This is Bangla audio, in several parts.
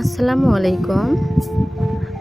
আসসালামু আলাইকুম।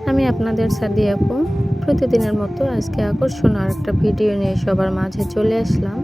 আমি আপনাদের সাদি আপু। প্রতিদিনের মতো আজকে আকর্ষণ আর একটা ভিডিও নিয়ে সবার মাঝে চলে আসলাম।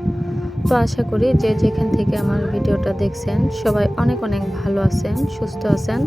তো আশা করি যে যেখান থেকে আমার ভিডিওটা দেখছেন, সবাই অনেক অনেক ভালো আছেন, সুস্থ আছেন।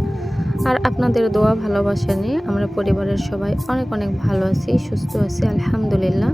আর আপনাদের দোয়া ভালোবাসা নিয়ে আমরা পরিবারের সবাই অনেক অনেক ভালো আছি, সুস্থ আছি, আলহামদুলিল্লাহ।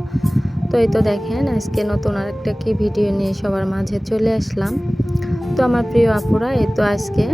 তো এই তো দেখেন, আজকে নতুন আরেকটা কি ভিডিও নিয়ে সবার মাঝে চলে আসলাম। তো আমার প্রিয় আপুরা, এই তো আজকে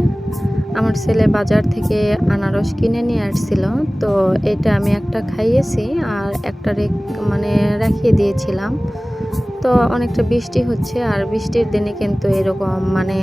আমার ছেলে বাজার থেকে আনারস কিনে নিয়ে আসছিল। তো এটা আমি একটা খাইয়েছি আর একটা রে মানে রাখিয়ে দিয়েছিলাম। তো অনেকটা বৃষ্টি হচ্ছে আর বৃষ্টির দিনে কিন্তু এরকম মানে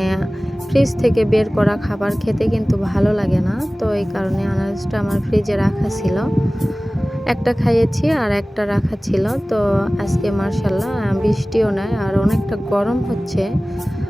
ফ্রিজ থেকে বের করা খাবার খেতে কিন্তু ভালো লাগে না। তো এই কারণে আনারসটা আমার ফ্রিজে রাখা ছিল। একটা খাইয়েছি আর একটা রাখা ছিল। তো আজকে মার্শাল্লাহ, বৃষ্টিও নাই আর অনেকটা গরম হচ্ছে।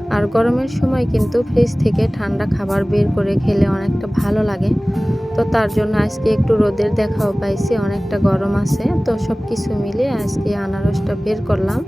আর গরমের সময় কিন্তু ফ্রিজ থেকে ঠান্ডা খাবার বের করে খেলে অনেকটা ভালো লাগে। তো তার জন্য আজকে একটু রোদের দেখাও পাইছি, অনেকটা গরম আছে। তো সব কিছু মিলে আজকে আনারসটা বের করলাম।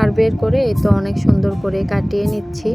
আর বের করে এই তো অনেক সুন্দর করে কাটিয়ে নিচ্ছি।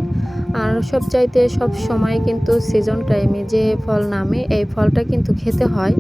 আর সব চাইতে সব সময় কিন্তু সিজন টাইমে যে ফল নামে, এই ফলটা কিন্তু খেতে হয়।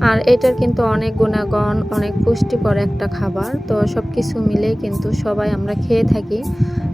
আর এটার কিন্তু অনেক গুণাগণ, অনেক পুষ্টিকর একটা খাবার। তো সব কিছু মিলেই কিন্তু সবাই আমরা খেয়ে থাকি।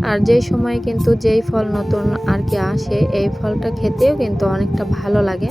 আর যেই সময় কিন্তু যেই ফল নতুন আর কি আসে, এই ফলটা খেতেও কিন্তু অনেকটা ভালো লাগে।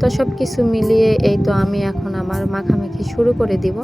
তো সব কিছু মিলিয়ে এই তো আমি এখন আমার মাখামাখি শুরু করে দিব।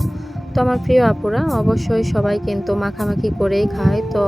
তো আমার প্রিয় আপুরা, অবশ্যই সবাই কিন্তু মাখামাখি করেই খায়। তো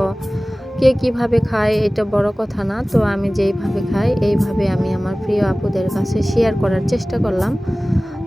কে কীভাবে খায় এটা বড় কথা না, তো আমি যেইভাবে খাই, এইভাবে আমি আমার প্রিয় আপুদের কাছে শেয়ার করার চেষ্টা করলাম।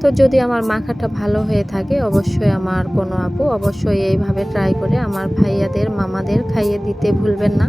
তো যদি আমার মাখাটা ভালো হয়ে থাকে, অবশ্যই আমার কোনো আপু অবশ্যই এইভাবে ট্রাই করে আমার ভাইয়াদের, মামাদের খাইয়ে দিতে ভুলবেন না।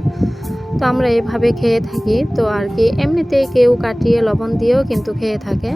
তো আমরা এইভাবে খেয়ে থাকি। তো আর কি, এমনিতেই কেউ কাটিয়ে লবণ দিয়েও কিন্তু খেয়ে থাকে।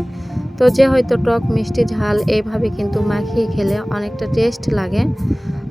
তো যে হয়তো টক, মিষ্টি, ঝাল এইভাবে কিন্তু মাখিয়ে খেলে অনেকটা টেস্ট লাগে।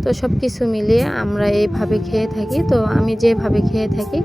তো সব কিছু মিলিয়ে আমরা এইভাবে খেয়ে থাকি। তো আমি যেভাবে খেয়ে থাকি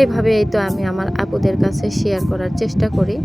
এইভাবে এই তো আমি আমার আপুদের কাছে শেয়ার করার চেষ্টা করি।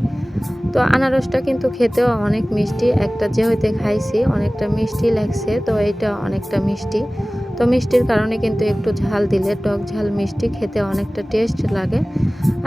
তো আনারসটা কিন্তু খেতেও অনেক মিষ্টি, একটা যে হইতে খাইছি, অনেকটা মিষ্টি লাগছে, তো এটা অনেকটা মিষ্টি। তো মিষ্টির কারণে কিন্তু একটু ঝাল দিলে টক ঝাল মিষ্টি খেতে অনেকটা টেস্ট লাগে।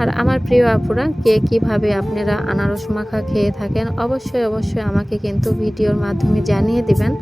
আর আমার প্রিয় আপুরা, কে কীভাবে আপনারা আনারস মাখা খেয়ে থাকেন, অবশ্যই অবশ্যই আমাকে কিন্তু ভিডিওর মাধ্যমে জানিয়ে দিবেন।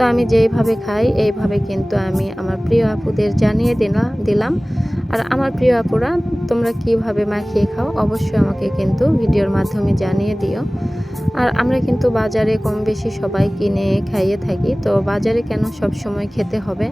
তো আমি যেইভাবে খাই, এইভাবে কিন্তু আমি আমার প্রিয় আপুদের জানিয়ে দিলাম। আর আমার প্রিয় আপুরা, তোমরা কীভাবে মাখিয়ে খাও, অবশ্যই আমাকে কিন্তু ভিডিওর মাধ্যমে জানিয়ে দিও। আর আমরা কিন্তু বাজারে কম বেশি সবাই কিনে খাইয়ে থাকি, তো বাজারে কেন সব সময় খেতে হবে?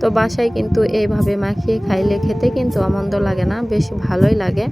তো বাসায় কিন্তু এইভাবে মাখিয়ে খাইলে খেতে কিন্তু আমন্দ লাগে না, বেশ ভালোই লাগে।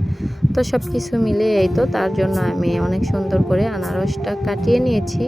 তো সব কিছু মিলে এই তো, তার জন্য আমি অনেক সুন্দর করে আনারসটা কাটিয়ে নিয়েছি।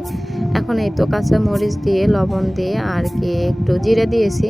এখন এই তো কাঁচা মরিচ দিয়ে লবণ দিয়ে আর কি একটু জিরে দিয়েছি।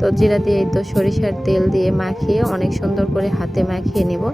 তো জিরা দিয়ে তো সরিষার তেল দিয়ে মাখিয়ে অনেক সুন্দর করে হাতে মাখিয়ে নিব।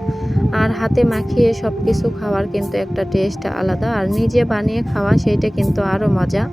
আর হাতে মাখিয়ে সব কিছু খাওয়ার কিন্তু একটা টেস্ট আলাদা। আর নিজে বানিয়ে খাওয়া সেইটা কিন্তু আরও মজা।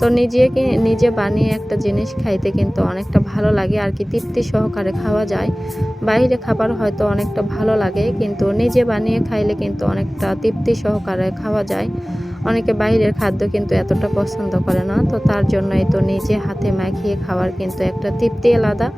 তো নিজে নিজে বানিয়ে একটা জিনিস খাইতে কিন্তু অনেকটা ভালো লাগে। আর কি তৃপ্তি সহকারে খাওয়া যায়। বাইরে খাবার হয়তো অনেকটা ভালো লাগে, কিন্তু নিজে বানিয়ে খাইলে কিন্তু অনেকটা তৃপ্তি সহকারে খাওয়া যায়। অনেকে বাইরের খাদ্য কিন্তু এতটা পছন্দ করে না, তো তার জন্যই তো নিজে হাতে মাখিয়ে খাওয়ার কিন্তু একটা তৃপ্তি আলাদা।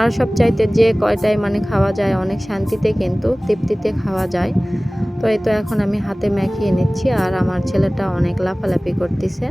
আর সব চাইতে যে কয়টায় মানে খাওয়া যায়, অনেক শান্তিতে কিন্তু তৃপ্তিতে খাওয়া যায়। তো এই তো এখন আমি হাতে মাখিয়ে নিচ্ছি আর আমার ছেলেটা অনেক লাফালাফি করতেছে।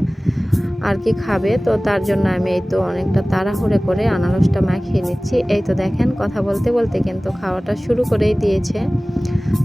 আর কি খাবে? তো তার জন্য আমি এই তো অনেকটা তাড়াহুড়ে করে আনারসটা মাখিয়ে নিচ্ছি। এই তো দেখেন, কথা বলতে বলতে কিন্তু খাওয়াটা শুরু করেই দিয়েছে।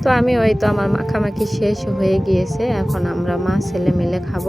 তো আমি ওই তো আমার মাখামাখি শেষ হয়ে গিয়েছে। এখন আমরা মা, ছেলে মিলে খাব।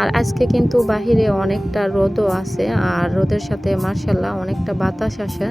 আর আজকে কিন্তু বাহিরে অনেকটা রোদও আছে আর রোদের সাথে মার্শাল্লাহ অনেকটা বাতাস আসে।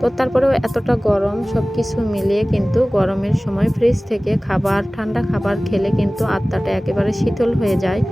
তো তারপরেও এতটা গরম সব কিছু মিলিয়ে কিন্তু গরমের সময় ফ্রিজ থেকে খাবার ঠান্ডা খাবার খেলে কিন্তু আত্মাটা একেবারে শীতল হয়ে যায়।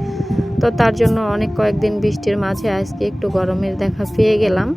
তো তার জন্য অনেক কয়েকদিন বৃষ্টির মাঝে আজকে একটু গরমের দেখা পেয়ে গেলাম।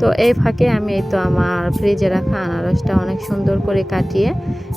তো এই ফাঁকে আমি এই তো আমার ফ্রিজে রাখা আনারসটা অনেক সুন্দর করে কাটিয়ে,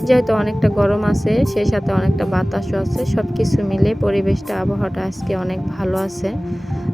যেহেতু অনেকটা গরম আছে, সেই সাথে অনেকটা বাতাসও আছে সব কিছু মিলে পরিবেশটা, আবহাওয়াটা আজকে অনেক ভালো আছে।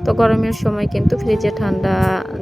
তো গরমের সময় কিন্তু ফ্রিজে ঠান্ডা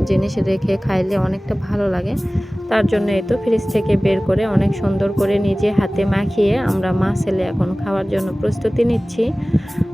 জিনিস রেখে খাইলে অনেকটা ভালো লাগে। তার জন্য এই তো ফ্রিজ থেকে বের করে অনেক সুন্দর করে নিজে হাতে মাখিয়ে আমরা মা ছেলে এখন খাওয়ার জন্য প্রস্তুতি নিচ্ছি।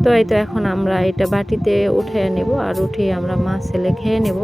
তো এই তো এখন আমরা এটা বাটিতে উঠে নেব আর উঠিয়ে আমরা মা ছেলে খেয়ে নেব।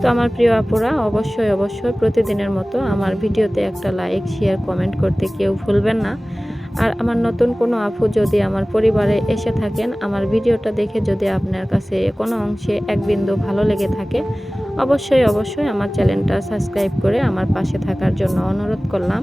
তো আমার প্রিয় আপুরা, অবশ্যই অবশ্যই প্রতিদিনের মতো আমার ভিডিওতে একটা লাইক শেয়ার কমেন্ট করতে কেউ ভুলবেন না। আর আমার নতুন কোনো আপু যদি আমার পরিবারে এসে থাকেন, আমার ভিডিওটা দেখে যদি আপনার কাছে কোনো অংশে এক বিন্দু ভালো লেগে থাকে, অবশ্যই অবশ্যই আমার চ্যানেলটা সাবস্ক্রাইব করে আমার পাশে থাকার জন্য অনুরোধ করলাম।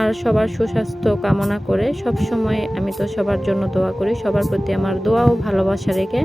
আর সবার সুস্বাস্থ্য কামনা করে সব সময় আমি তো সবার জন্য দোয়া করি, সবার প্রতি আমার দোয়া ও ভালোবাসা রেখে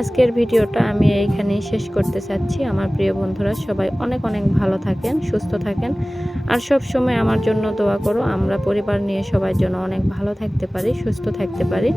আজকের ভিডিওটা আমি এইখানেই শেষ করতে চাচ্ছি। আমার প্রিয় বন্ধুরা, সবাই অনেক অনেক ভালো থাকেন, সুস্থ থাকেন আর সব সময় আমার জন্য দোয়া করো, আমরা পরিবার নিয়ে সবার জন্য অনেক ভালো থাকতে পারি, সুস্থ থাকতে পারি।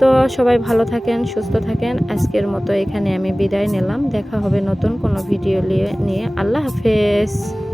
তো সবাই ভালো থাকেন, সুস্থ থাকেন। আজকের মতো এখানে আমি বিদায় নিলাম। দেখা হবে নতুন কোনো ভিডিও নিয়ে। আল্লাহ হাফেজ।